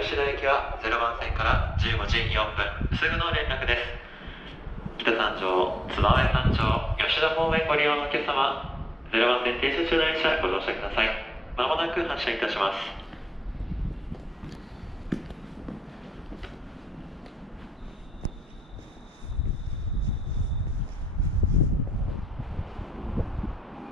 吉田駅は0番線から15時4分、すぐの連絡です。北三条、燕三条、吉田方面ご利用のお客様、0番線停車中の列車ご乗車ください。まもなく発車いたします。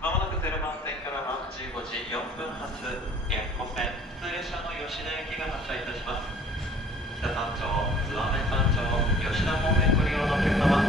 まもなく0番線からは15時4分発、原子線、普通列車の吉田行きが発車いたします。北三条、燕山町、吉田方面ご利用のお客様、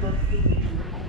both females.